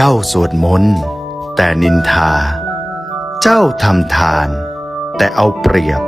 เจ้าสวดมนต์แต่นินทา เจ้าทำทาน แต่เอาเปรียบ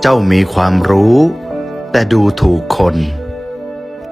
เจ้ามีความรู้ แต่ดูถูกคน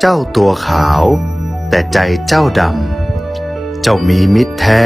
เจ้าตัวขาว แต่ใจเจ้าดำ เจ้ามีมิตรแท้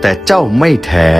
แต่เจ้าไม่แท้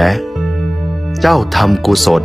เจ้าทำกุศล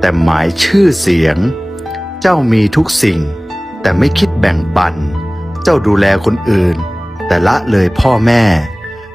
แต่หมายชื่อเสียง เจ้ามีทุกสิ่ง แต่ไม่คิดแบ่งปัน เจ้าดูแลคนอื่น แต่ละเลยพ่อแม่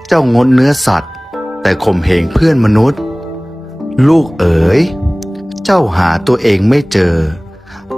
เจ้างดเนื้อสัตว์ แต่ข่มเหงเพื่อนมนุษย์ ลูกเอ๋ย เจ้าหาตัวเองไม่เจอ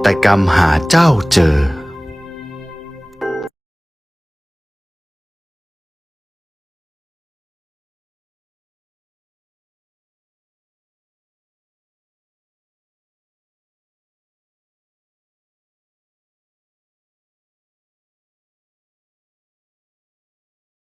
แต่กรรมหาเจ้าเจอ